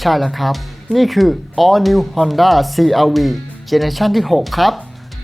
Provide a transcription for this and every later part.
ใช่แล้วครับ นี่คือ All New Honda CRV Generation ที่ 6 ครับ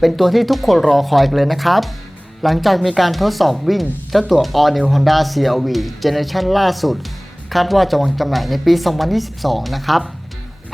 เป็นตัวที่ทุกคนรอคอยกันเลยนะครับ หลังจากมีการทดสอบวิ่งเจ้าตัว All New Honda CRV Generation ล่าสุด คาดว่าจะวางจำหน่ายในปี 2022 นะครับ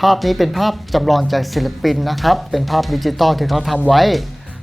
ภาพนี้เป็นภาพจำลองจากศิลปินนะครับ เป็นภาพดิจิตอลที่เขาทำไว้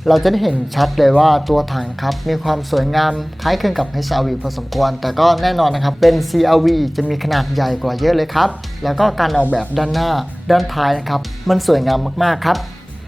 เราจะได้เห็นชัดเลยว่าตัวถังครับ มีความสวยงามคล้ายคลึงกับ HRV พอสมควร แต่ก็แน่นอนนะครับ เป็น CRV จะมีขนาดใหญ่กว่าเยอะเลยครับ แล้วก็การออกแบบด้านหน้าด้านท้ายนะครับ มันสวยงามมากๆครับ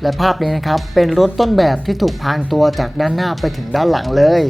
และภาพนี้นะครับ เป็นรถต้นแบบที่ถูกพางตัวจากด้านหน้าไปถึงด้านหลังเลย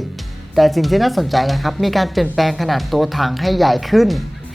แต่สิ่งที่น่าสนใจนะครับ มีการเปลี่ยนแปลงขนาดตัวถังให้ใหญ่ขึ้น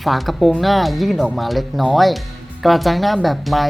ฝากระโปรงหน้ายื่นออกมาเล็กน้อย กระจังหน้าแบบใหม่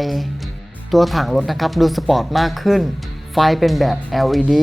ตัวถังรถนะครับดูสปอร์ตมากขึ้น ไฟเป็นแบบ LED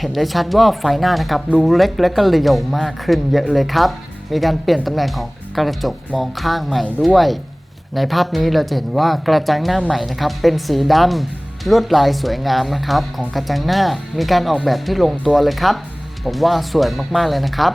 เห็นได้ชัดว่าไฟหน้านะครับดูเล็กและก็เรียวมากขึ้นเยอะเลยครับ มีการเปลี่ยนตำแหน่งของกระจกมองข้างใหม่ด้วย ในภาพนี้เราจะเห็นว่ากระจังหน้าใหม่นะครับเป็นสีดำลวดลายสวยงามนะครับของกระจังหน้ามีการออกแบบที่ลงตัวเลยครับ ผมว่าสวยมากๆเลยนะครับ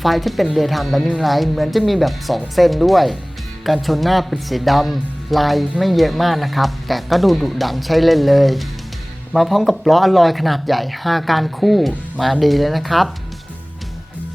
ไฟที่เป็น daytime running light เหมือนจะมีแบบ 2 เส้นด้วย การชนหน้าเป็นสีดำลายไม่เยอะมากนะครับ แต่ก็ดูดุดันใช้เล่นเลย มาพร้อมกับล้ออลลอยขนาดใหญ่ 5 การคู่มาดีเลยนะครับ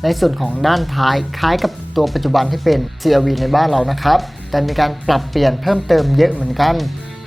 ในส่วนของด้านท้ายคล้ายกับตัวปัจจุบันที่เป็น CRV ในบ้านเรานะครับ แต่มีการปรับเปลี่ยนเพิ่มเติมเยอะเหมือนกัน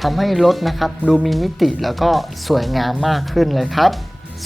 ทำให้รถนะครับดูมีมิติแล้วก็สวยงามมากขึ้นเลยครับ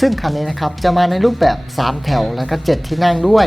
ซึ่งคันนี้นะครับจะมาในรูปแบบ 3 แถวแล้วก็ 7 ที่นั่งด้วย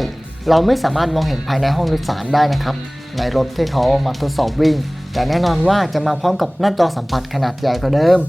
เราไม่สามารถมองเห็นภายในห้องโดยสารได้นะครับ ในรถที่เขามาทดสอบวิ่ง แต่แน่นอนว่าจะมาพร้อมกับหน้าจอสัมผัสขนาดใหญ่กว่าเดิม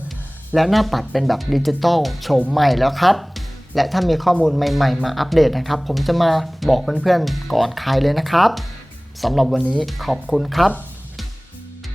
และหน้าปัดเป็นแบบดิจิตอลโฉมใหม่แล้วครับ และถ้ามีข้อมูลใหม่ๆ มาอัปเดตนะครับ ผมจะมาบอกเพื่อนๆก่อนใครเลยนะครับสำหรับวันนี้ขอบคุณครับ